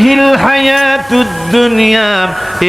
হাদিহিল হায়াতুদ দুনিয়া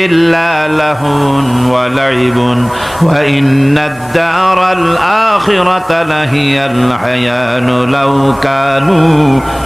ইল্লা লাহুন ওয়া লাইবুন ওয়া ইন্নাদ দারাল আখিরাতা লাহিয়াল হায়ানু লাউ কানু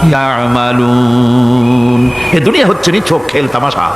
ইয়ামালুন। এ দুনিয়া হচ্ছে নি চোখ খেল তামাশা।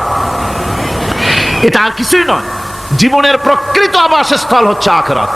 এটা আর কিছুই নয়। জীবনের প্রকৃত আবাসস্থল হচ্ছে আখরাত।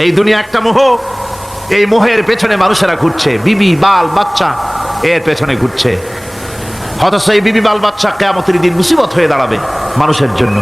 এই দুনিয়া একটা মোহ। এই মোহের পেছনে মানুষেরা ঘুরছে। বিবি, বাল, বাচ্চা, এর পেছনে ঘুরছে। অথচ এই বিবি বাল বাচ্চা কেমতের দিন মুসিবত হয়ে দাঁড়াবে মানুষের জন্য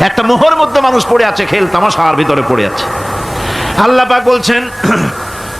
একটা মোহর মধ্যে মানুষ পড়ে আছে খেল তামাশার ভিতরে পড়ে আছে আল্লাহ পাক বলছেন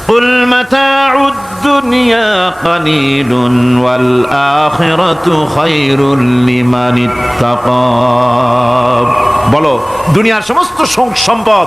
قل متاع الدنيا قليل والآخرة خير لمن اتقى বলো দুনিয়ার সমস্ত সং- সম্পদ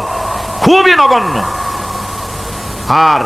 খুবই নগণ্য আর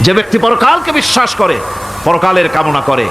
যে ব্যক্তি পরকালকে বিশ্বাস করে পরকালের কামনা করে।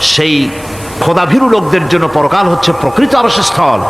সেই খোদাভীরু লোকদের জন্য পরকাল হচ্ছে প্রকৃত আবাসস্থল।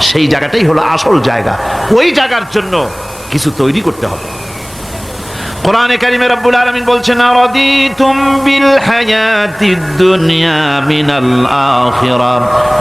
সেই জায়গাটাই হলো আসল জায়গা। ওই জায়গার জন্য কিছু তৈরি করতে হবে। কোরআনে কারিমে রব্বুল আলামিন বলছেন, আরাদিতুম বিল হায়াতিদ দুনিয়া মিনাল আখিরা,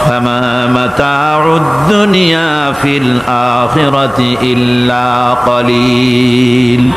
ফামা মাতাউদ দুনিয়া ফিল আখিরাতি ইল্লা কলিল।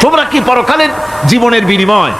তোমরা কি পরকালের জীবনের বিনিময়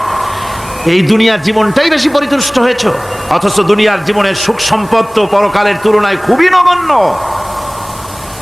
এই দুনিয়ার জীবনটাই বেশি পরিতুষ্ট হয়েছ। অথচ দুনিয়ার জীবনের সুখ সম্পদ তো পরকালের তুলনায় খুবই নগণ্য।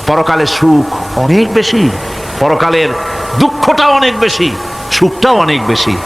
পরকালের সুখ অনেক বেশি, পরকালের দুঃখটা অনেক বেশি, সুখটাও অনেক বেশি।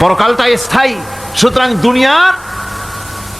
পরকালটা স্থায়ী, সুতরাং দুনিয়ার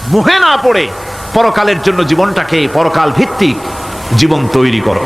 মুহে না পড়ে পরকালের জন্য জীবনটাকে পরকাল ভিত্তিক জীবন তৈরি করো।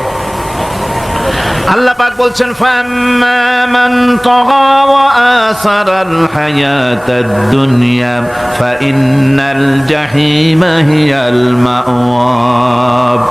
আল্লাহ পাক বলছেন, ফাম্মা মান তাগা ওয়া আসারাল হায়াতাদ দুনিয়া, ফাইন্নাল জাহিমা হিয়াল মাওয়াব।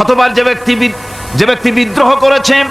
অথবা যে ব্যক্তি যে ব্যক্তি বিদ্রোহ করেছে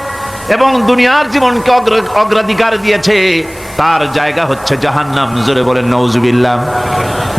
এবং দুনিয়ার জীবনকে অগ্র- অগ্রাধিকার দিয়েছে, তার জায়গা হচ্ছে জাহান্নাম। জোরে বলেন নওজুবিল্লাহ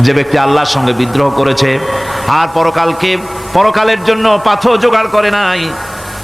যে ব্যক্তি আল্লাহর সঙ্গে বিদ্রোহ করেছে, আর পরকালকে, পরকালের জন্য পাথর জোগাড় করে নাই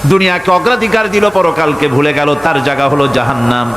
দুনিয়াকে অগ্রাধিকার দিল পরকালকে ভুলে গেল তার জায়গা হলো জাহান্নাম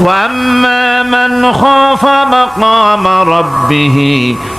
وأما من خاف مقام ربه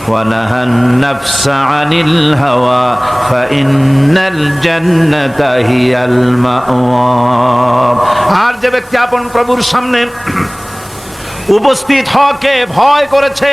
ونهى النفس عن الهوى فإن الجنة هي المأوى আর যে ব্যক্তি আপন প্রভুর সামনে উপস্থিত হকে ভয় করেছে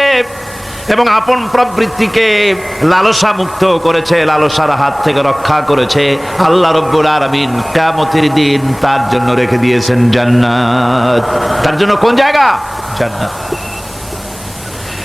এবং আপন প্রবৃত্তিকে লালসা মুক্ত করেছে, লালসার হাত থেকে রক্ষা করেছে। আল্লাহ রব্বুল আলামিন কিয়ামতের দিন তার জন্য রেখে দিয়েছেন জান্নাত। তার জন্য কোন জায়গা? জান্নাত।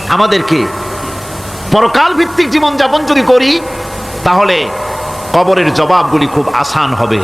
আমাদেরকে পরকাল ভিত্তিক জীবন যাপন যদি করি, তাহলে কবরের জবাবগুলি খুব আসান হবে।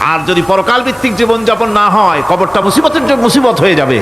আর যদি পরকাল ভিত্তিক জীবন যাপন না হয়, কবরটা মুসিবতের মুসিবত হয়ে যাবে।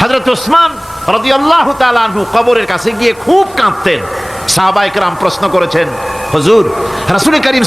হযরত ওসমান রাদিয়াল্লাহু তাআলা আনহু কবরের কাছে গিয়ে খুব কাঁদতেন। সাহাবায়ে কেরাম প্রশ্ন করেছেন, হুজুর রাসূল করিম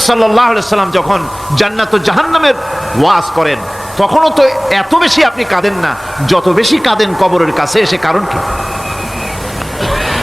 আলাইহি সাল্লাম যখন জান্নাত জাহান্নামের ওয়াজ করেন, তখনও তো এত বেশি আপনি কাঁদেন না, যত বেশি কাঁদেন কবরের কাছে এসে কারণ কি?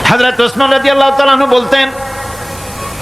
হযরত ওসমান রাদিয়াল্লাহু তাআলা আনহু বলতেন,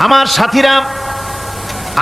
আমার সাথীরা,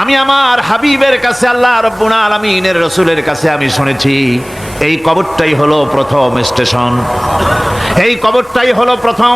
আমি আমার হাবিবের কাছে, আল্লাহ রব্বুল আলামিনের রসুলের কাছে আমি শুনেছি এই কবরটাই হলো প্রথম স্টেশন। এই কবরটাই হলো প্রথম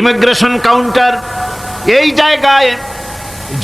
ইমিগ্রেশন কাউন্টার। এই জায়গায়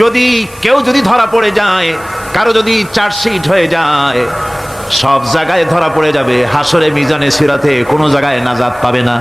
যদি কেউ যদি ধরা পড়ে যায়, কারও যদি চার্জশিট হয়ে যায়, সব জায়গায় ধরা পড়ে যাবে। হাসরে, মিজানে, সিরাতে কোনো জায়গায় নাজাত পাবে না।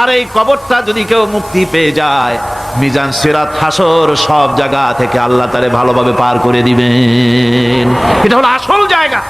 আর এই কবরটা যদি কেউ মুক্তি পেয়ে যায়, মিজান, সিরাত, হাসর সব জায়গা থেকে আল্লাহ তারে ভালোভাবে পার করে দিবেন। এটা হলো আসল জায়গা।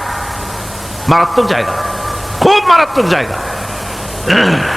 মারাত্মক জায়গা। খুব মারাত্মক জায়গা।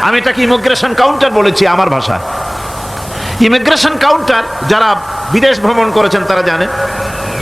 আমি এটাকে ইমিগ্রেশন কাউন্টার বলেছি আমার ভাষায়। ইমিগ্রেশন কাউন্টার যারা বিদেশ ভ্রমণ করেছেন তারা জানেন।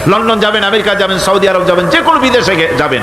লন্ডন যাবেন, আমেরিকা যাবেন, সৌদি আরব যাবেন, যে কোনো বিদেশে যাবেন।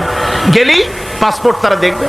গেলেই পাসপোর্ট তারা দেখবে।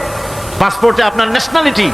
পাসপোর্টে আপনার ন্যাশনালিটি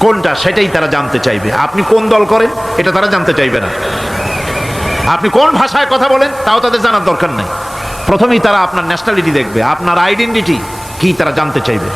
কোনটা সেটাই তারা জানতে চাইবে। আপনি কোন দল করেন, এটা তারা জানতে চাইবে না। আপনি কোন ভাষায় কথা বলেন, তাও তাদের জানার দরকার নেই। প্রথমেই তারা আপনার ন্যাশনালিটি দেখবে, আপনার আইডেন্টিটি কি তারা জানতে চাইবে?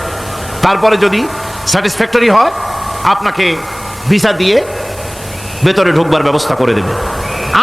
তারপরে যদি স্যাটিসফ্যাক্টরি হয়, আপনাকে ভিসা দিয়ে ভেতরে ঢুকবার ব্যবস্থা করে দেবে।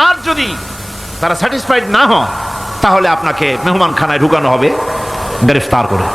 আর যদি তারা স্যাটিসফাইড না হয় তাহলে আপনাকে মেহমানখানায় ঢুকানো হবে গ্রেফতার করে।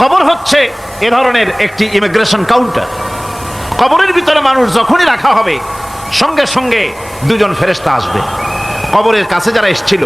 খবর হচ্ছে, এ ধরনের একটি ইমিগ্রেশন কাউন্টার কবরের ভিতরে মানুষ যখনই রাখা হবে, সঙ্গে সঙ্গে দুজন ফেরেস্তা আসবে। কবরের কাছে যারা এসছিল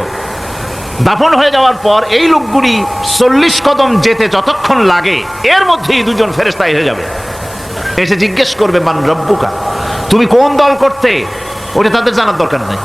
দাফন হয়ে যাওয়ার পর এই লোকগুলি চল্লিশ কদম যেতে যতক্ষণ লাগে, এর মধ্যেই দুজন ফেরেস্তা এসে যাবে। এসে জিজ্ঞেস করবে, মান রব্বুকা, তুমি কোন দল করতে? ওটা তাদের জানার দরকার নেই।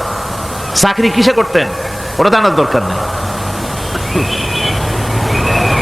চাকরি কিসে করতেন? ওটা জানার দরকার নেই।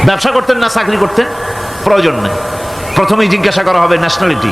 ব্যবসা করতেন না, চাকরি করতেন? প্রয়োজন নেই। প্রথমেই জিজ্ঞাসা করা হবে ন্যাশনালিটি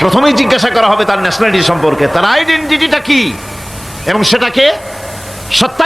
প্রথমেই জিজ্ঞাসা করা হবে তার ন্যাশনালিটি সম্পর্কে। তার আইডেন্টিটিটা কি? এবং সেটাকে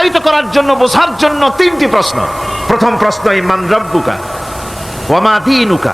সত্যায়িত করার জন্য, বোঝার জন্য তিনটি প্রশ্ন। প্রথম প্রশ্ন ইমান রব্বুকা? ওয়ামা দিনুকা?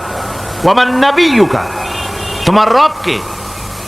ওয়ামান নাবিয়ুকা? তোমার রব কে?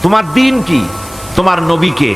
তোমার দিন কি? তোমার নবী কে?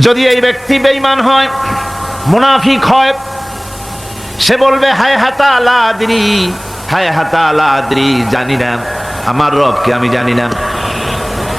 যদি এই ব্যক্তি বেঈমান হয়, মুনাফিক হয়, সে বলবে, হায় হাতা আলা আদরি, হায় হাতা আলা আদরি, জানি না, আমার রবকে আমি জানি না।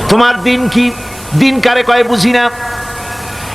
তোমার দিন কি? দিন কারে কয় বুঝি না।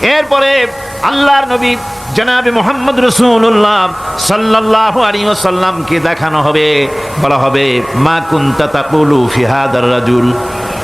এরপরে আল্লাহর নবী জনাবে মোহাম্মদ রসুল্লাহ সাল্লাহ আলী সাল্লামকে দেখানো হবে, বলা হবে, মা কুন্তা তাকুলু ফিহাদার রাজুল?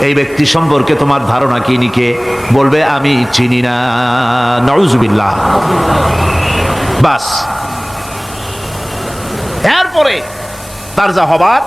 এই ব্যক্তি সম্পর্কে তোমার ধারণা কি নিকে? বলবে, আমি চিনি না। নজুবিল্লাহ বাস। এরপরে তার যা হবার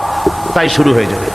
তাই শুরু হয়ে যাবে।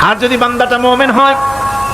আর যদি বান্দাটা মোমেন হয়,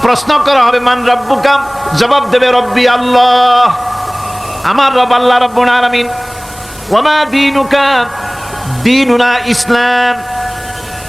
প্রশ্ন করা হবে, মান রব্বুকাম জবাব দেবে রব্বি আল্লাহ। আমার রব আল্লাহ রব্বুল আলামিন, ওমা দিনুকা? দিনুনা ইসলাম।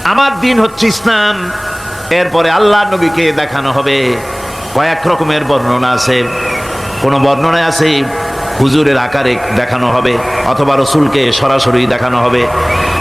আমার দিন হচ্ছে ইসলাম। এরপরে আল্লাহ নবীকে দেখানো হবে। কয়েক রকমের বর্ণনা আছে। কোন বর্ণনায় আছে, হুজুরের আকারে দেখানো হবে অথবা রসুলকে সরাসরি দেখানো হবে।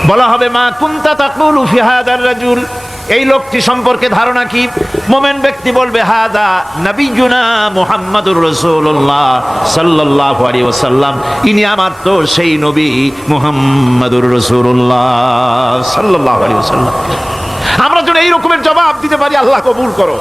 বলা হবে, মা কুন্তা তাকুল ফিহাদার রাজুল? এই লোকটি সম্পর্কে ধারণা কি? মোমেন ব্যক্তি বলবে, হাদা নবীজুনা মুহাম্মাদুর রাসূলুল্লাহ সাল্লাল্লাহু আলাইহি ওয়াসাল্লাম। ইনি আমার তো সেই নবী মুহাম্মাদুর রাসূলুল্লাহ সাল্লাল্লাহু আলাইহি ওয়াসাল্লাম। আমরা যেন এই রকমের জবাব দিতে পারি, আল্লাহ কবুল করো।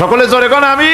সকলে জোরে কোন আমি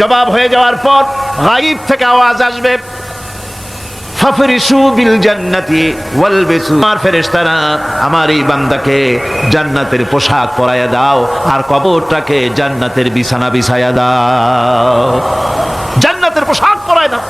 জবাব হয়ে যাওয়ার পর গাইব থেকে আওয়াজ আসবে। জান্নাতের বিছানা দাও। জান্নাতের পোশাক পরায় দাও,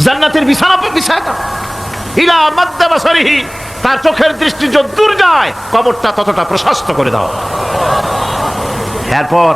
জান্নাতের বিছানা দাও। ইলা তার চোখের দৃষ্টি যদ্দূর যায়, কবরটা ততটা প্রশস্ত করে দাও। এরপর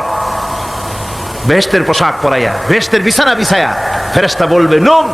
বেহেস্তের পোশাক পরাইয়া বেহেস্তের বিছানা বিছায়া ফেরেশতা বলবে, নোম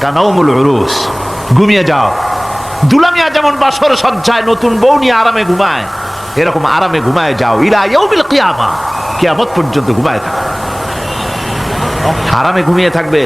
কানাউমুল উরুস ঘুমিয়ে যাও। দুলামিয়া যেমন বাসর সজ্জায় নতুন বউ নিয়ে আরামে ঘুমায়, এরকম আরামে ঘুমায় যাও। ইলা ইয়ৌমিল কিয়ামা। কিয়ামত পর্যন্ত ঘুমায় থাকো। আরামে ঘুমিয়ে থাকবে।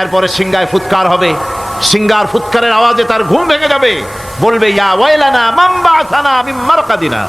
এরপরে সিঙ্গায় ফুৎকার হবে। সিঙ্গার ফুৎকারের আওয়াজে তার ঘুম ভেঙে যাবে। বলবে, ইয়া ওয়াইলানা মাম্বা আসানা আমি মারকাদিনা।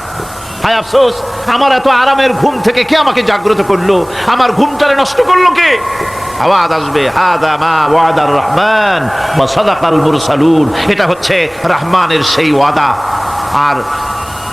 হায় আফসোস, আমার এত আরামের ঘুম থেকে কে আমাকে জাগ্রত করল? আমার ঘুমটারে নষ্ট করল কে? আওয়াজ আসবে, হাদা মা ওয়াদার রহমান বা সাদাকাল মুরসালুন। এটা হচ্ছে রহমানের সেই ওয়াদা। আর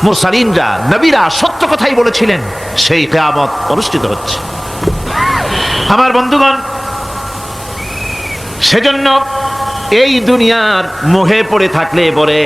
মুরসালিনরা, নবীরা সত্য কথাই বলেছিলেন, সেই কেয়ামত অনুষ্ঠিত হচ্ছে। আমার বন্ধুগণ, সেজন্য এই দুনিয়ার মোহে পড়ে থাকলে পরে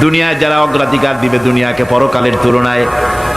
দুনিয়ায় যারা অগ্রাধিকার দিবে দুনিয়াকে পরকালের তুলনায়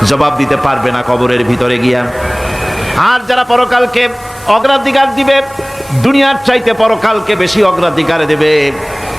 জবাব দিতে পারবে না কবরের ভিতরে গিয়া। আর যারা পরকালকে অগ্রাধিকার দিবে, দুনিয়ার চাইতে পরকালকে বেশি অগ্রাধিকার দেবে।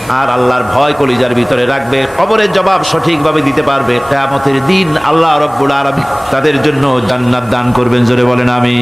আর আল্লাহর ভয় কলিজার ভিতরে রাখবে খবরের জবাব সঠিকভাবে দিতে পারবে। কেয়ামতের দিন আল্লাহ রব্বুল আরবি তাদের জন্য জান্নাত দান করবেন, জোরে বলেন আমি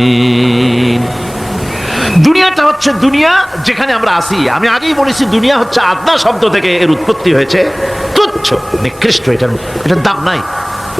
দুনিয়াটা হচ্ছে দুনিয়া, যেখানে আমরা আসি আমি আগেই বলেছি, দুনিয়া হচ্ছে আদনা শব্দ থেকে এর উৎপত্তি হয়েছে। তুচ্ছ, নিকৃষ্ট, এটার এটার দাম নাই।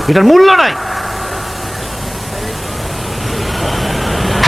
এটার মূল্য নাই।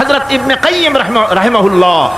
হযরত ইবনে রাহিমা- রাহিমাহুল্লাহ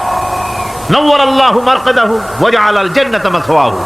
নওয়ার আল্লাহু মারকাদাহু ওয়াজআল আল জান্নাতা মাথওয়াহু।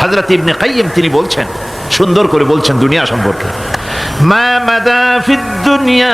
হযরত ইবনে কাইয়িম তিনি বলছেন, সুন্দর করে বলছেন দুনিয়া সম্পর্কে, মা মাদা ফিদ দুনিয়া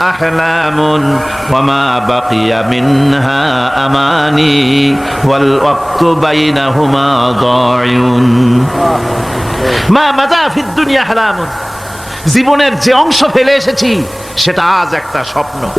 আহলামুন ওয়া মা বাকিয়া মিনহা আমানি ওয়াল ওয়াক্তু বাইনাহুমা দায়ুন। মা মাদা ফিদ দুনিয়া আহলামুন, জীবনের যে অংশ ফেলে এসেছি, সেটা আজ একটা স্বপ্ন।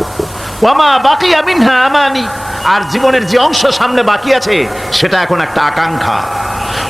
ওয়ামা বাকি আমিনহা আমানি। আর জীবনের যে অংশ সামনে বাকি আছে, সেটা এখন একটা আকাঙ্ক্ষা।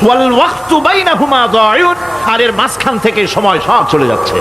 ওয়াল ওয়াক্তু বাইনাহুমা দায়ুন। আর এর মাঝখান থেকে সময় সব চলে যাচ্ছে।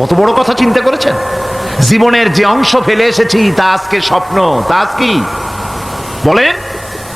কত বড় কথা চিন্তা করেছেন? জীবনের যে অংশ ফেলে এসেছি, তা আজকে স্বপ্ন, তা আজ কি? বলেন,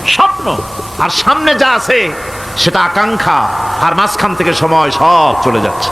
স্বপ্ন। আর সামনে যা আছে, সেটা আকাঙ্ক্ষা। আর মাঝখান থেকে সময় সব চলে যাচ্ছে।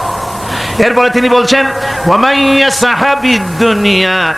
এরপরে তিনি বলছেন দুনিয়া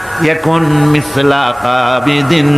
কাবিদিন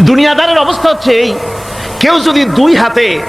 দুনিয়াদারের অবস্থা হচ্ছে এই, কেউ যদি দুই হাতে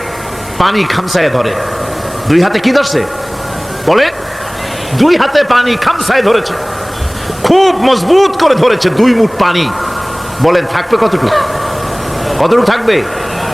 পানি খামসায় ধরে, দুই হাতে কি ধরছে? বলে দুই হাতে পানি খামসায় ধরেছে, খুব মজবুত করে ধরেছে, দুই মুঠ পানি। বলেন, থাকবে কতটুকু? কতটুকু থাকবে?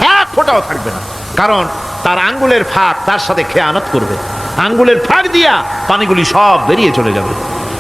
এক ফোঁটাও থাকবে না। কারণ তার আঙ্গুলের ফাঁক তার সাথে খেয়ানত করবে। আঙ্গুলের ফাঁক দিয়া পানিগুলি সব বেরিয়ে চলে যাবে।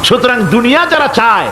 সুতরাং দুনিয়া যারা চায়,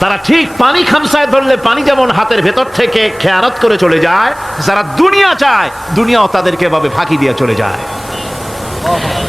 তারা ঠিক পানি খামসায় ধরলে পানি যেমন হাতের ভেতর থেকে খেয়ানত করে চলে যায়, যারা দুনিয়া চায়, দুনিয়াও তাদেরকে এভাবে ফাঁকি দিয়ে চলে যায়।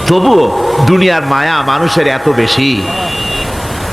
তবুও দুনিয়ার মায়া মানুষের এত বেশি।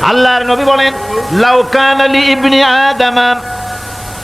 আল্লাহর নবী বলেন লাউকান আলী ইবনি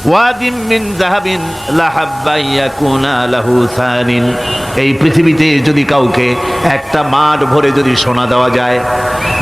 ওয়াদিম মিন যাহাবিন লাহাব্বা ইয়াকুনা লাহু সানিন। এই পৃথিবীতে যদি কাউকে একটা মাঠ ভরে যদি সোনা দেওয়া যায়,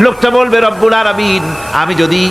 লোকটা বলবে, রব্বুল আলামিন, আমি যদি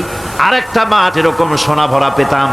আরেকটা মাঠ এরকম সোনা ভরা পেতাম,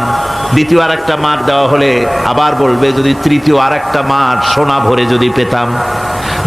দ্বিতীয় আরেকটা মাঠ দেওয়া হলে আবার বলবে, যদি তৃতীয় আরেকটা মাঠ সোনা ভরে যদি পেতাম।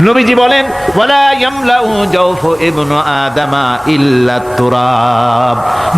নবীজি বলেন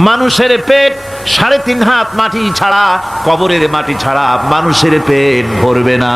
মানুষের পেট সাড়ে তিন হাত মাটি ছাড়া কবরের মাটি ছাড়া মানুষের পেট ভরবে না।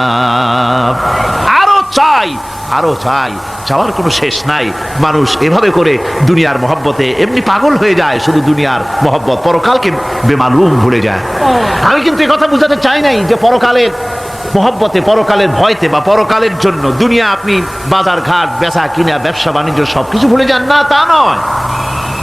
আরও চাই আরও চাই চাওয়ার কোনো শেষ নাই। মানুষ এভাবে করে দুনিয়ার মহব্বতে এমনি পাগল হয়ে যায় শুধু দুনিয়ার মহব্বত। পরকালকে বেমালুম ভুলে যায়। আমি কিন্তু কথা বুঝাতে চাই নাই যে পরকালের মহব্বতে পরকালের ভয়তে বা পরকালের জন্য দুনিয়া আপনি বাজার ঘাট বেচা কিনা ব্যবসা বাণিজ্য সব কিছু ভুলে যান। না তা নয়।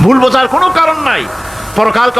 ভুল বোঝার কোনো কারণ নাই। পরকালকে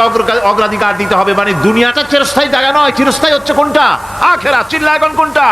অগ্রাধিকার দিতে হবে। মানে দুনিয়াটা চিরস্থায়ী জায়গা নয়, চিরস্থায়ী হচ্ছে কোনটা? আখেরা চিল্লা এখন কোনটা?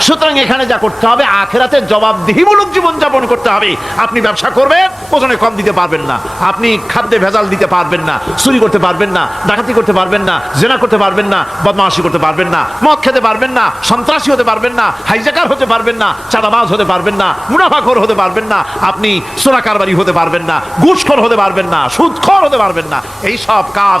সুতরাং এখানে যা করতে হবে আখেরাতে জবাবদিহিমূলক জীবনযাপন করতে হবে আপনি ব্যবসা করবেন ওজনে কম দিতে পারবেন না আপনি খাদ্যে ভেজাল দিতে পারবেন না চুরি করতে পারবেন না ডাকাতি করতে পারবেন না জেনা করতে পারবেন না বদমাশি করতে পারবেন না মদ খেতে পারবেন না সন্ত্রাসী হতে পারবেন না হাইজাকার হতে পারবেন না চাঁদাবাজ হতে পারবেন না মুনাফাখোর হতে পারবেন না আপনি সোনা কারবারি হতে পারবেন না ঘুষখোর হতে পারবেন না সুদখোর হতে পারবেন না এই সব কাজ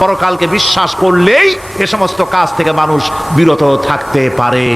পরকালকে বিশ্বাস করলেই এ সমস্ত কাজ থেকে মানুষ বিরত থাকতে পারে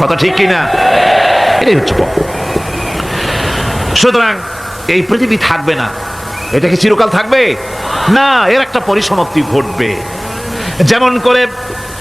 কথা ঠিক কিনা? এটাই হচ্ছে পথ। সুতরাং এই পৃথিবী থাকবে না। এটা কি চিরকাল থাকবে? না, এর একটা পরিসমাপ্তি ঘটবে। যেমন করে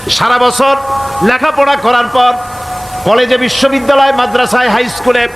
সারা বছর লেখাপড়া করার পর কলেজে, বিশ্ববিদ্যালয়, মাদ্রাসায়, হাই স্কুলে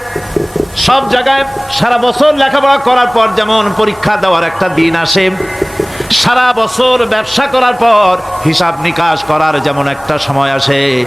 সব জায়গায় সারা বছর লেখাপড়া করার পর যেমন পরীক্ষা দেওয়ার একটা দিন আসে, সারা বছর ব্যবসা করার পর হিসাব নিকাশ করার যেমন একটা সময় আসে।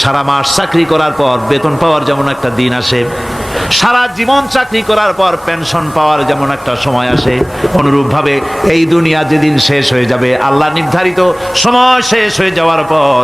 সারা মাস চাকরি করার পর বেতন পাওয়ার যেমন একটা দিন আসে, সারা জীবন চাকরি করার পর পেনশন পাওয়ার যেমন একটা সময় আসে, অনুরূপভাবে এই দুনিয়া যেদিন শেষ হয়ে যাবে, আল্লাহ নির্ধারিত সময় শেষ হয়ে যাওয়ার পর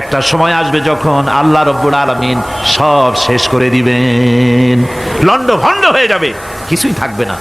একটা সময় আসবে যখন আল্লাহ রব্বুল আলমিন সব শেষ করে দিবেন। লন্ড ভণ্ড হয়ে যাবে, কিছুই থাকবে না।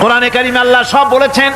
কোরআনে কারিম আল্লাহ সব বলেছেন,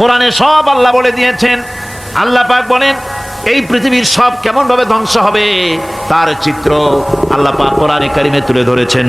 কোরআনে সব আল্লাহ বলে দিয়েছেন, আল্লাহ পাক বলেন এই পৃথিবীর সব কেমন ভাবে ধ্বংস হবে, তার চিত্র আল্লাহ পাক কোরআনে কারিমে তুলে ধরেছেন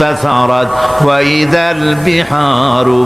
তাসারাত, ওয়া ইদাল বিহারু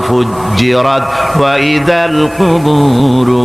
কুবুরু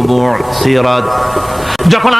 যখন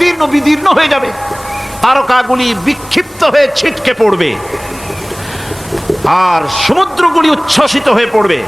দীর্ণ বিদীর্ণ হয়ে যাবে, তারকাগুলি বিক্ষিপ্ত হয়ে ছিটকে পড়বে, আর সমুদ্রগুলি উচ্ছ্বসিত হয়ে পড়বে।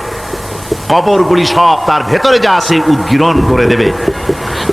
কবরগুলি সব তার ভেতরে যা আছে উদ্গীরণ করে দেবে।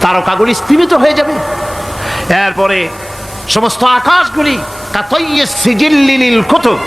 তারকাগুলি স্থিমিত হয়ে যাবে। এরপরে সমস্ত আকাশগুলি কাতইয়ে সিজিল্লিল কুতুব।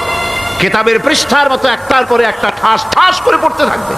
কেতাবের পৃষ্ঠার মতো একটার পরে একটা ঠাস ঠাস করে পড়তে থাকবে।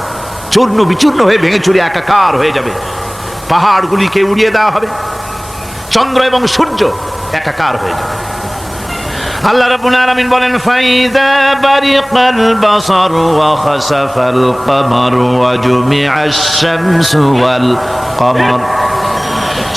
চূর্ণ বিচূর্ণ হয়ে ভেঙে চুরে একাকার হয়ে যাবে। পাহাড়গুলিকে উড়িয়ে দেওয়া হবে। চন্দ্র এবং সূর্য একাকার হয়ে যাবে। আল্লাহ রাব্বুল আলামিন বলেন ফাইদা বারিকাল বাসার ওয়া খাসাফাল কমার ওয়া জুমিআশ শামসু ওয়াল কমর।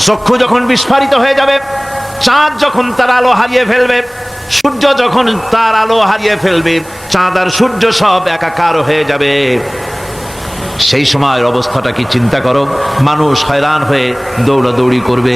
চক্ষু যখন বিস্ফারিত হয়ে যাবে, চাঁদ যখন তার আলো হারিয়ে ফেলবে, সূর্য যখন তার আলো হারিয়ে ফেলবে, চাঁদ আর সূর্য সব একাকার হয়ে যাবে। সেই সময়ের অবস্থাটা কি চিন্তা করো? মানুষ হয়রান হয়ে দৌড়াদৌড়ি করবে।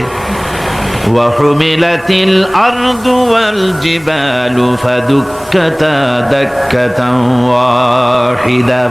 وحملت الأرض والجبال فدكتا دكة واحدة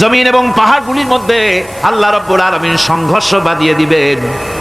জমিন এবং পাহাড়গুলির মধ্যে আল্লাহ রব্বুল আলামিন সংঘর্ষ বাঁধিয়ে দিবেন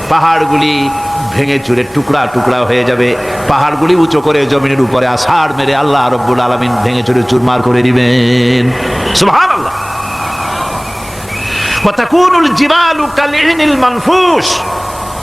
পাহাড়গুলি ভেঙে চুরে টুকরা টুকরা হয়ে যাবে পাহাড়গুলি উঁচু করে জমিনের উপরে আষাঢ় মেরে আল্লাহ রব্বুল আলামিন ভেঙে চুরে চুরমার করে দিবেন সুবহানাল্লাহ ওয়াতাকুনুল জিবালু কালিহিনিল মানফুস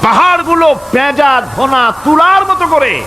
পাহাড়গুলো পেঁজা, ধোনা, তুলার মতো করে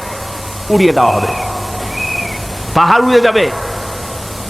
উড়িয়ে দেওয়া হবে। পাহাড় উড়ে যাবে।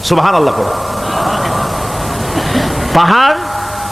সুবহান আল্লাহ করো পাহাড়,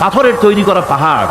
পাথরের তৈরি করা পাহাড়।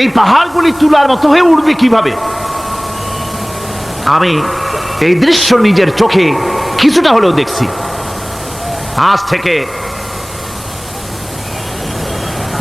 এই পাহাড়গুলি তুলার মতো হয়ে উঠবে কীভাবে? আমি এই দৃশ্য নিজের চোখে কিছুটা হলেও দেখছি। আজ থেকে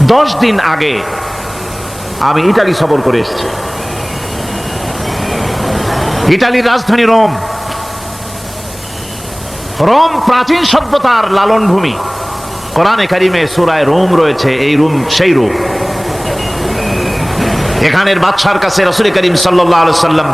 দশ দিন আগে আমি ইটালি সফর করে এসেছি। ইটালির রাজধানী রোম। রোম প্রাচীন সভ্যতার লালন ভূমি। কোরআনে কারিমে সুরায় রোম রয়েছে এই রোম, সেই রোম। এখানের বাদশার কাছে রসুল করিম সাল্লাম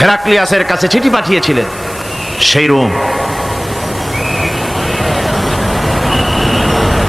হেরাক্লিয়াসের কাছে চিঠি পাঠিয়েছিলেন, সেই রোম।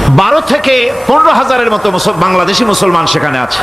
বারো থেকে পনেরো হাজারের মতো বাংলাদেশি মুসলমান সেখানে আছে।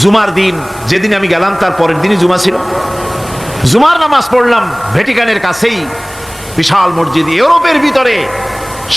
জুমার দিন, যেদিন আমি গেলাম, তার পরের দিনই জুমা ছিল। জুমার নামাজ পড়লাম ভ্যাটিকানের কাছেই, বিশাল মসজিদ। ইউরোপের ভিতরে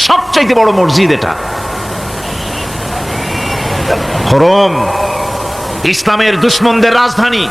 সবচাইতে বড় মসজিদ এটা। রোম, ইসলামের দুশ্মনদের রাজধানী।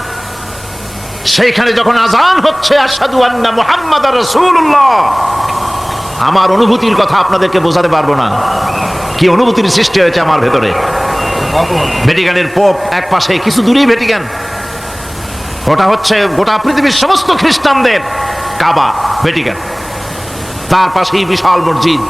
সেইখানে যখন আজান হচ্ছে আসাদু আন্না মুহাম্মদ রসুল্লাহ আমার অনুভূতির কথা আপনাদেরকে বোঝাতে পারব না। কি অনুভূতির সৃষ্টি হয়েছে আমার ভেতরে? ভেটিকানের পোপ এক পাশে, কিছু দূরেই ভ্যাটিকান ওটা হচ্ছে গোটা পৃথিবীর সমস্ত খ্রিস্টানদের কাবা ভ্যাটিকান তার পাশেই বিশাল মসজিদ।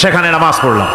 সেখানে নামাজ পড়লাম।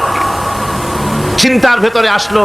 চিন্তার ভেতরে আসলো,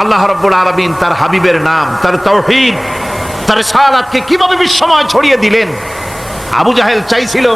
আল্লাহ রব্বুল আলমিন তার হাবিবের নাম, তার তৌহিদ তার সালাদকে কীভাবে বিশ্বময় ছড়িয়ে দিলেন? আবু জাহেল চাইছিল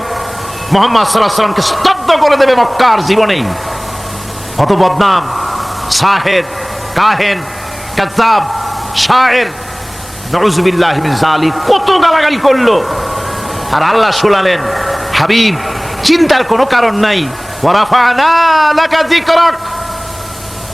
মোহাম্মদ সাল্লাহ স্তব্ধ করে দেবে মক্কার জীবনেই কত বদনাম, সাহেদ, কাহেন কাজাব শায়ের। নজবিল্লাহ জালি কত গালাগালি করল। আর আল্লাহ শুনালেন, হাবিব, চিন্তার কোনো কারণ নাই।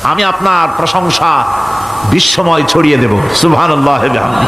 আমি আপনার প্রশংসা বিশ্বময় ছড়িয়ে দেব। বিহামদি।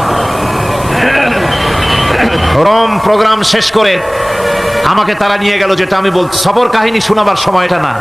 রম প্রোগ্রাম শেষ করে আমাকে তারা নিয়ে গেল যেটা আমি বলছি। সফর কাহিনী শোনাবার সময়টা না।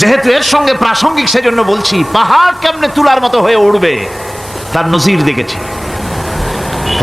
যেহেতু এর সঙ্গে প্রাসঙ্গিক সেজন্য বলছি, পাহাড় কেমনে তুলার মতো হয়ে উঠবে তার নজির দেখেছি।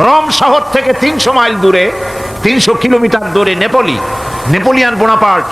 রোম শহর থেকে তিনশো মাইল দূরে, তিনশো কিলোমিটার দূরে নেপোলি, নেপোলিয়ান বোনাপার্ট,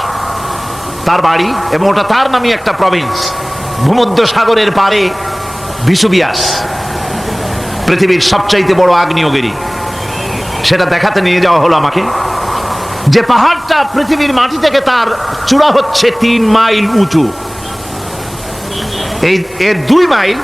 তার বাড়ি এবং ওটা তার নামই একটা প্রভিন্স ভূমধ্য সাগরের পারে ভিসুবিয়াস, পৃথিবীর সবচাইতে বড় আগ্নেয়গিরি। সেটা দেখাতে নিয়ে যাওয়া হলো আমাকে। যে পাহাড়টা পৃথিবীর মাটি থেকে তার চূড়া হচ্ছে তিন মাইল উঁচু। এই, এর দুই মাইল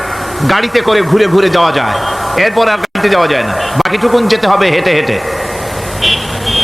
গাড়িতে করে ঘুরে ঘুরে যাওয়া যায়। এরপর আর গাড়িতে যাওয়া যায় না। বাকিটুকুন যেতে হবে হেঁটে হেঁটে।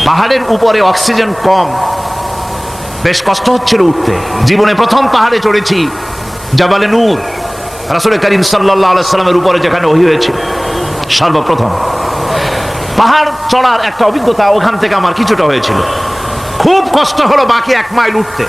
পাহাড়ের উপরে অক্সিজেন কম। বেশ কষ্ট হচ্ছিল উঠতে। জীবনে প্রথম পাহাড়ে চড়েছি জাবালে নূর। রাসুল করিম সাল্লাহ সাল্লামের উপরে যেখানে ওহি হয়েছিল। সর্বপ্রথম। পাহাড় চড়ার একটা অভিজ্ঞতা ওখান থেকে আমার কিছুটা হয়েছিল। খুব কষ্ট হলো বাকি এক মাইল উঠতে।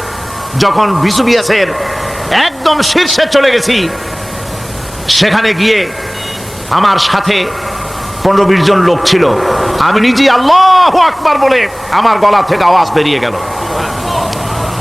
যখন বিসুবিয়াসের একদম শীর্ষে চলে গেছি, সেখানে গিয়ে আমার সাথে পনেরো বিশ জন লোক ছিল। আমি নিজেই আল্লাহ আকবার বলে আমার গলা থেকে আওয়াজ বেরিয়ে গেল।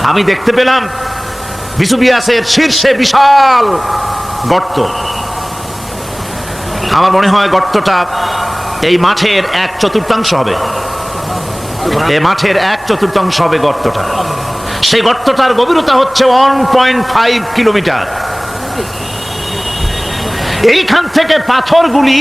আমি দেখতে পেলাম বিসুবিয়াসের শীর্ষে বিশাল গর্ত। আমার মনে হয় গর্তটা এই মাঠের এক চতুর্থাংশ হবে। এই মাঠের এক চতুর্থাংশ হবে গর্তটা। সেই গর্তটার গভীরতা হচ্ছে ওয়ান পয়েন্ট ফাইভ কিলোমিটার। এইখান থেকে পাথরগুলি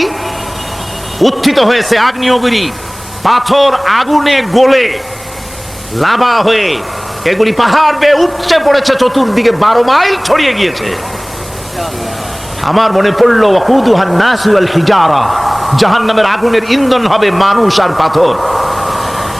উত্থিত হয়েছে, আগ্নেয়গিরি। পাথর আগুনে গলে লাভা হয়ে এগুলি পাহাড় বেয়ে উপচে পড়েছে, চতুর্দিকে বারো মাইল ছড়িয়ে গিয়েছে। আমার মনে পড়ল, ওয়াকুদুহান নাসু হিজারা জাহান্নামের আগুনের ইন্ধন হবে মানুষ আর পাথর।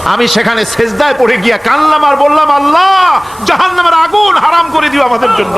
আমি সেখানে সেজদায় পড়ে গিয়া কানলাম আর বললাম, আল্লাহ, জাহান্নামের আগুন হারাম করে দিও আমাদের জন্য।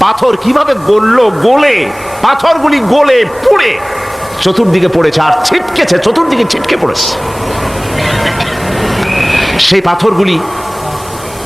পাথর কীভাবে গললো? গলে, পাথরগুলি গোলে পুড়ে চতুর্দিকে পড়েছে আর ছিটকেছে, চতুর্দিকে ছিটকে পড়েছে। সেই পাথরগুলি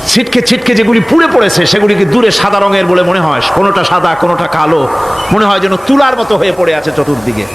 ছিটকে ছিটকে যেগুলি পুড়ে পড়েছে, সেগুলিকে দূরে সাদা রঙের বলে মনে হয়। কোনোটা সাদা, কোনোটা কালো। মনে হয় যেন তুলার মতো হয়ে পড়ে আছে চতুর্দিকে।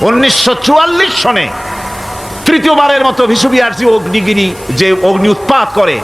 উনিশশো চুয়াল্লিশ সনে তৃতীয়বারের মতো ভিসুবিআরসি অগ্নিগিরি যে অগ্নি উৎপাত করে,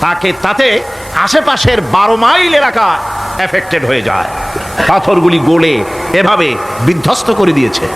তাকে তাতে আশেপাশের বারো মাইল এলাকা এফেক্টেড হয়ে যায়। পাথরগুলি গলে এভাবে বিধ্বস্ত করে দিয়েছে।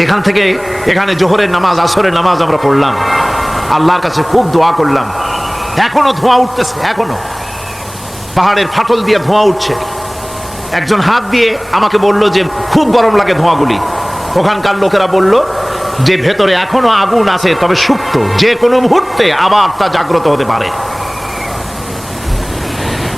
এখান থেকে এখানে জোহরের নামাজ, আসরের নামাজ আমরা পড়লাম। আল্লাহর কাছে খুব দোয়া করলাম। এখনও ধোঁয়া উঠতেছে, এখনও। পাহাড়ের ফাটল দিয়ে ধোঁয়া উঠছে। একজন হাত দিয়ে আমাকে বলল যে, খুব গরম লাগে ধোঁয়াগুলি। ওখানকার লোকেরা বলল, যে ভেতরে এখনও আগুন আছে, তবে সুপ্ত। যে কোনো মুহূর্তে আবার তা জাগ্রত হতে পারে।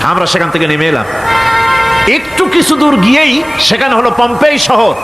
আমরা সেখান থেকে নেমে এলাম। একটু কিছু দূর গিয়েই সেখানে হলো পম্পেই শহর।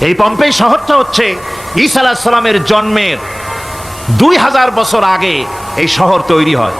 এই পম্পেই শহরটা হচ্ছে ঈসা আলাহ সালামের জন্মের দুই হাজার বছর আগে এই শহর তৈরি হয়।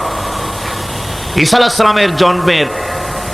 আলাহ জন্মের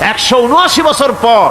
একশো উনআশি বছর পর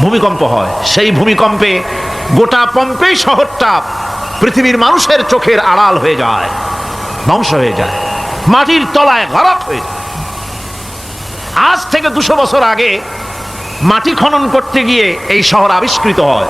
ভূমিকম্প হয়। সেই ভূমিকম্পে গোটা পম্পেই শহরটা পৃথিবীর মানুষের চোখের আড়াল হয়ে যায়, ধ্বংস হয়ে যায়, মাটির তলায় গরক হয়ে আজ থেকে দুশো বছর আগে মাটি খনন করতে গিয়ে এই শহর আবিষ্কৃত হয়।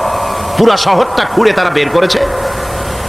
পুরা শহরটা খুঁড়ে তারা বের করেছে।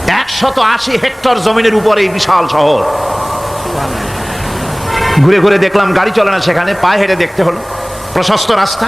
একশত আশি হেক্টর জমিনের উপরে এই বিশাল শহর। ঘুরে ঘুরে দেখলাম গাড়ি চলে না সেখানে, পায়ে হেঁটে দেখতে হলো। প্রশস্ত রাস্তা।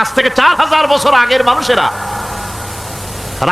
আজ থেকে চার হাজার বছর আগের মানুষেরা।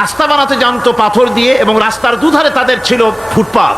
রাস্তা বানাতে জানতো পাথর দিয়ে এবং রাস্তার দুধারে তাদের ছিল ফুটপাত,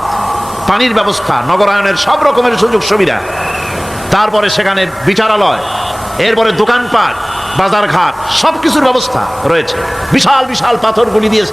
পানির ব্যবস্থা, নগরায়নের সব রকমের সুযোগ সুবিধা। তারপরে সেখানে বিচারালয়, এরপরে দোকানপাট, বাজারঘাট সব কিছুর ব্যবস্থা রয়েছে। বিশাল বিশাল পাথরগুলি দিয়ে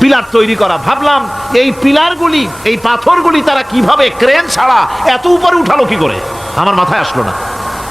পিলার তৈরি করা। ভাবলাম, এই পিলারগুলি, এই পাথরগুলি তারা কীভাবে ক্রেন ছাড়া এত উপরে উঠালো কি করে? আমার মাথায় আসলো না।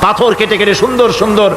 পাথর কেটে কেটে সুন্দর সুন্দর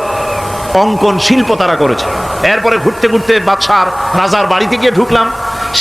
অঙ্কন শিল্প তারা করেছে। এরপরে ঘুরতে ঘুরতে বাদশার রাজার বাড়িতে গিয়ে ঢুকলাম।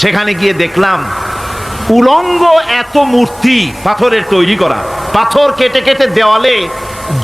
সেখানে গিয়ে দেখলাম, উলঙ্গ এত মূর্তি পাথরের তৈরি করা। পাথর কেটে কেটে দেওয়ালে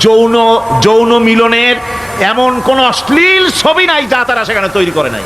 যৌন যৌন মিলনের এমন কোন অশ্লীল ছবি নাই যা তারা সেখানে তৈরি করে নাই।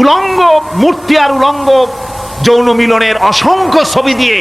উলঙ্গ মূর্তি আর উলঙ্গ যৌন মিলনের অসংখ্য ছবি দিয়ে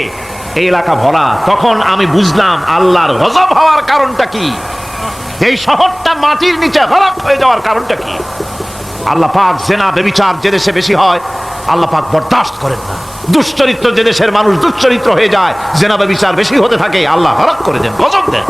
এই এলাকা ভরা। তখন আমি বুঝলাম আল্লাহর গজব হওয়ার কারণটা কি? এই শহরটা মাটির নিচে হরক হয়ে যাওয়ার কারণটা কি? আল্লাহ পাক জেনা, বেবিচার যে দেশে বেশি হয়, আল্লাহ পাক বরদাস্ত করেন না। দুশ্চরিত্র যে দেশের মানুষ দুশ্চরিত্র হয়ে যায়, জেনা, বেবিচার বেশি হতে থাকে, আল্লাহ হরক করে দেন, গজব দেন।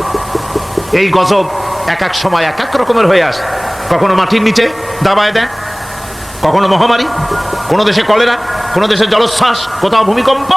এই গজব এক এক সময় এক এক রকমের হয়ে আসে। কখনো মাটির নিচে দাবায় দেন কখনো মহামারী, কোনো দেশে কলেরা, কোনো দেশে জলোচ্ছ্বাস, কোথাও ভূমিকম্প,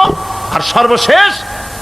আর সর্বশেষ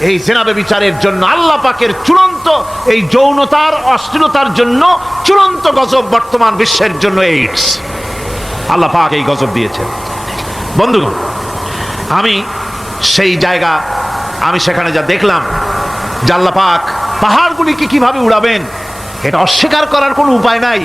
এই জেনাবে বিচারের জন্য আল্লাহ পাকের চূড়ান্ত এই যৌনতার, অশ্লীলতার জন্য চূড়ান্ত গজব বর্তমান বিশ্বের জন্য এইডস আল্লাহ পাক এই গজব দিয়েছেন। বন্ধুগণ, আমি সেই জায়গা, আমি সেখানে যা দেখলাম আল্লাহ পাক পাহাড়গুলিকে কীভাবে উড়াবেন, এটা অস্বীকার করার কোনো উপায় নাই।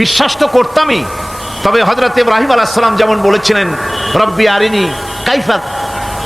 বিশ্বাস তো করতামই তবে হজরত ইব্রাহিম আলাহিসাল্লাম যেমন বলেছিলেন, রব্বি আরিনি কাইফাত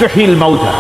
তহিল মাউতা।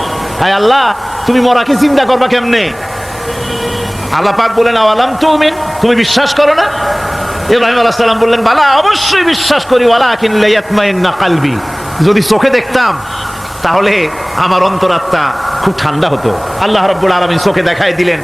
হায় আল্লাহ, তুমি মরাকে চিন্তা করবা কেমনে? আল্লাহ বলেন আওয়ালাম তুমিন? তুমি বিশ্বাস করো না? ইব্রাহিম আলাইহিস সালাম বললেন, বালা, অবশ্যই বিশ্বাস করি ওয়ালা কিনলে ইয়াতমাইন্না কালবি। যদি চোখে দেখতাম, তাহলে আমার অন্তরাত্মা খুব ঠান্ডা হতো। আল্লাহ রব্বুল আলামিন চোখে দেখায় দিলেন,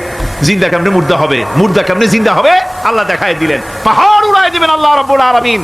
জিন্দা কেমনে মুর্দা হবে? মুর্দা কেমনে জিন্দা হবে? আল্লাহ দেখায় দিলেন, পাহাড় উড়ায় দিবেন আল্লাহ রাব্বুল আলামিন।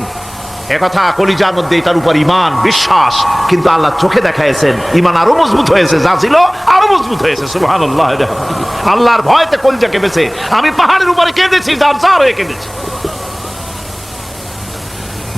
একথা কলিজার মধ্যে তার উপর ইমান বিশ্বাস, কিন্তু আল্লাহ চোখে দেখাইছেন ইমান আরও মজবুত হয়েছে, যা ছিল আরও মজবুত হয়েছে আল্লাহ আল্লাহর ভয়তে কলজা কেঁদেছে আমি পাহাড়ের উপরে কেঁদেছি, যার যার হয়ে কেঁদেছি।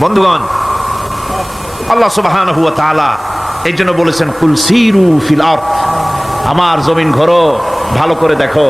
বন্ধুগণ, আল্লাহ সুবহান হুয়া তাআলা এই জন্য বলেছেন কুলসিরু ফিল আমার জমিন ঘরো, ভালো করে দেখো।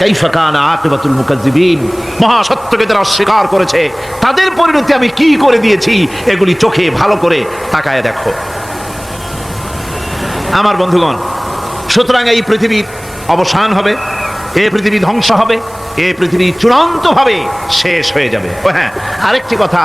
কাইফা কানা আকিবাতুল মুকাজ্জিবিন মহাসত্যকে যারা অস্বীকার করেছে, তাদের পরিণতি আমি কি করে দিয়েছি? এগুলি চোখে ভালো করে তাকায় দেখো। আমার বন্ধুগণ, সুতরাং এই পৃথিবীর অবসান হবে এই পৃথিবী ধ্বংস হবে এই পৃথিবী চূড়ান্তভাবে শেষ হয়ে যাবে। ও হ্যাঁ আরেকটি কথা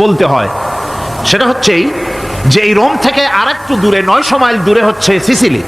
বলতে হয়। সেটা হচ্ছেই যে এই রোম থেকে আর একটু দূরে, নয়শো মাইল দূরে হচ্ছে সিসিলি।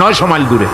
নয়শো মাইল দূরে।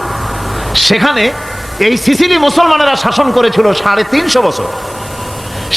সেখানে এই সিসিলি মুসলমানেরা শাসন করেছিল সাড়ে তিনশো বছর।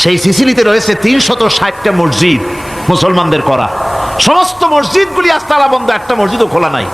সেই সিসিলিতে রয়েছে তিনশত ষাটটা মসজিদ মুসলমানদের করা। সমস্ত মসজিদগুলি আজ তালা বন্ধ, একটা মসজিদও খোলা নাই।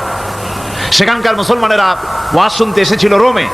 সেখানকার মুসলমানেরা ওয়াজ শুনতে এসেছিল রোমে।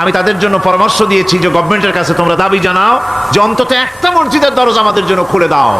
আমি তাদের জন্য পরামর্শ দিয়েছি যে গভর্নমেন্টের কাছে তোমরা দাবি জানাও যে অন্তত একটা মসজিদের দরজা আমাদের জন্য খুলে দাও।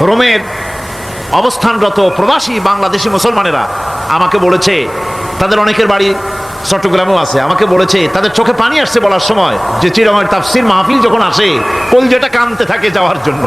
রোমের অবস্থানরত প্রবাসী বাংলাদেশি মুসলমানেরা আমাকে বলেছে, তাদের অনেকের বাড়ি চট্টগ্রামেও আছে। আমাকে বলেছে, তাদের চোখে পানি আসছে বলার সময়। যে চিরমের তাফসির মাহফিল যখন আসে কলজেটা কানতে থাকে যাওয়ার জন্য।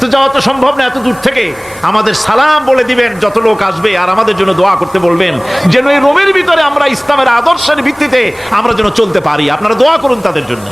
তো যাওয়া তো সম্ভব না, এত দূর থেকে আমাদের সালাম বলে দিবেন, যত লোক আসবে, আর আমাদের জন্য দোয়া করতে বলবেন, যেন এই রোমের ভিতরে আমরা ইসলামের আদর্শের ভিত্তিতে আমরা যেন চলতে পারি। আপনারা দোয়া করুন তাদের জন্য।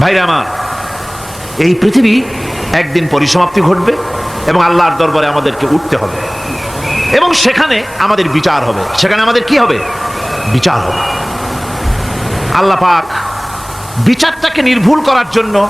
ভাইরা আমার, এই পৃথিবী একদিন পরিসমাপ্তি ঘটবে এবং আল্লাহর দরবারে আমাদেরকে উঠতে হবে। এবং সেখানে আমাদের বিচার হবে। সেখানে আমাদের কি হবে? বিচার হবে। আল্লাহ পাক বিচারটাকে নির্ভুল করার জন্য,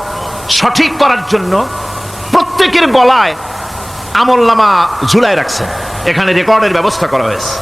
সঠিক করার জন্য প্রত্যেকের গলায় আমলনামা ঝুলায় রাখছেন। এখানে রেকর্ডের ব্যবস্থা করা হয়েছে।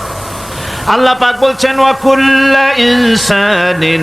আল্লাহ পাক বলছেন, ওয়া কুল্লা ইনসানিন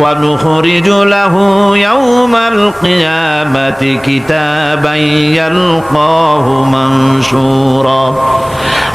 নুখরিজু লাহু ইয়াওমাল কিয়ামাতি কিতাবান ইয়ালকাহু মানশুরা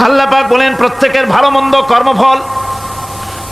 আল্লাহ পাক বলেন, প্রত্যেকের ভালো মন্দ কর্মফল,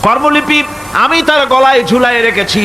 কর্মলিপি আমি তার গলায় ঝুলাই রেখেছি।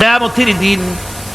কেয়ামতির দিন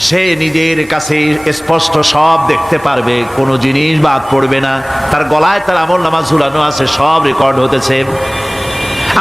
সে নিজের কাছে স্পষ্ট সব দেখতে পারবে, কোনো জিনিস বাদ পড়বে না। তার গলায় তার আমল নামা ঝুলানো আছে, সব রেকর্ড হতেছে।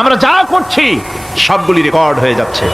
আমরা যা করছি, সবগুলি রেকর্ড হয়ে যাচ্ছে।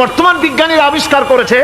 বর্তমান বিজ্ঞানীরা আবিষ্কার করেছে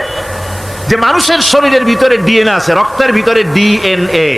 যে মানুষের শরীরের ভিতরে ডিএনএ আছে, রক্তের ভিতরে ডিএনএ।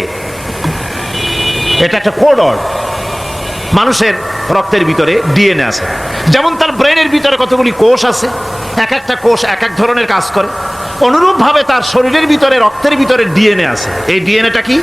এটা একটা কোড অর্ড মানুষের রক্তের ভিতরে ডিএনএ আছে। যেমন তার ব্রেনের ভিতরে কতগুলি কোষ আছে, এক একটা কোষ এক এক ধরনের কাজ করে। অনুরূপভাবে তার শরীরের ভিতরে, রক্তের ভিতরে ডিএনএ আছে। এই ডিএনএটা কি?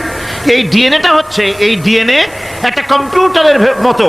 এই ডিএনএটা হচ্ছে, এই ডিএনএ একটা কম্পিউটারের মতো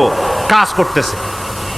কাজ করতেছে।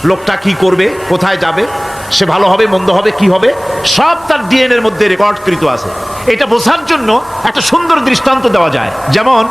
লোকটা কি করবে? কোথায় যাবে? সে ভালো হবে, মন্দ হবে, কি হবে? সব তার ডিএনএর মধ্যে রেকর্ডকৃত আছে। এটা বোঝার জন্য একটা সুন্দর দৃষ্টান্ত দেওয়া যায়। যেমন,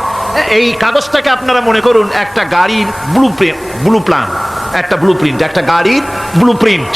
এই কাগজটাকে আপনারা মনে করুন, একটা গাড়ির ব্লু ব্লু প্ল্যান একটা ব্লু প্রিন্ট একটা গাড়ির ব্লু প্রিন্ট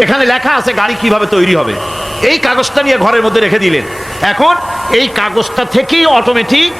এখানে লেখা আছে গাড়ি কীভাবে তৈরি হবে। এই কাগজটা নিয়ে ঘরের মধ্যে রেখে দিলেন। এখন এই কাগজটা থেকেই অটোমেটিক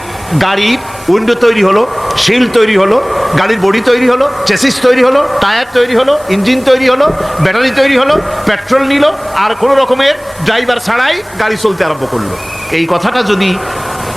গাড়ির উইন্ডো তৈরি হলো, শিল তৈরি হলো, গাড়ির বডি তৈরি হলো, চেসিস তৈরি হলো, টায়ার তৈরি হলো, ইঞ্জিন তৈরি হলো, ব্যাটারি তৈরি হলো, পেট্রোল নিল, আর কোনো রকমের ড্রাইভার ছাড়াই গাড়ি চলতে আরম্ভ করল। এই কথাটা যদি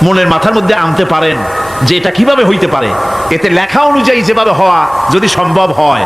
মনের মাথার মধ্যে আনতে পারেন যে এটা কীভাবে হইতে পারে? এতে লেখা অনুযায়ী যেভাবে হওয়া যদি সম্ভব হয়,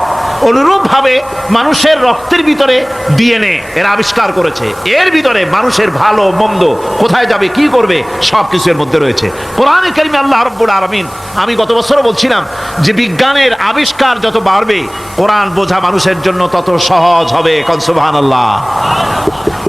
অনুরূপভাবে মানুষের রক্তের ভিতরে ডিএনএ এর আবিষ্কার করেছে। এর ভিতরে মানুষের ভালো, মন্দ, কোথায় যাবে, কি করবে, সব কিছু এর মধ্যে রয়েছে। কোরআন কারিমে আল্লাহ রব্বুল আলমিন, আমি গত বছরও বলছিলাম যে বিজ্ঞানের আবিষ্কার যত বাড়বে, কোরআন বোঝা মানুষের জন্য তত সহজ হবে কনসুবাহান আল্লাহ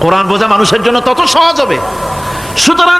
কোরআন বোঝা মানুষের জন্য তত সহজ হবে। সুতরাং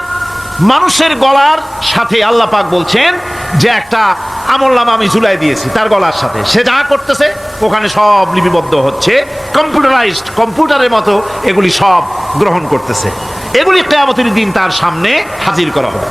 মানুষের গলার সাথে আল্লাহ পাক বলছেন যে একটা আমল নামা আমি ঝুলাই দিয়েছি, তার গলার সাথে। সে যা করতেছে, ওখানে সব লিপিবদ্ধ হচ্ছে। কম্পিউটারাইজড, কম্পিউটারের মতো এগুলি সব গ্রহণ করতেছে। এগুলি কেয়ামতের দিন তার সামনে হাজির করা হবে।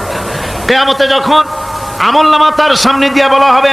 কেয়ামতে যখন আমল নামা তার সামনে দিয়া বলা হবে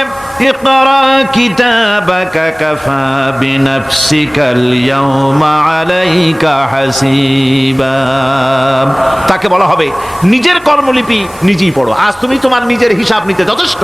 তাকে বলা হবে, নিজের কর্মলিপি নিজেই পড়ো। আজ তুমি তোমার নিজের হিসাব নিতে যথেষ্ট।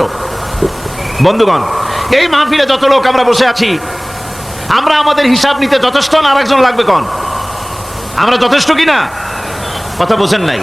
বন্ধুগণ, এই মাহফিলে যত লোক আমরা বসে আছি, আমরা আমাদের হিসাব নিতে যথেষ্ট না? আরেকজন লাগবে কন? আমরা যথেষ্ট কি না কথা বোঝেন নাই।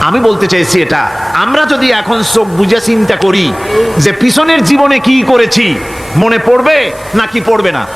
আমি বলতে চাইছি এটা। আমরা যদি এখন চোখ বুঝে চিন্তা করি যে পিছনের জীবনে কি করেছি, মনে পড়বে নাকি পড়বে না?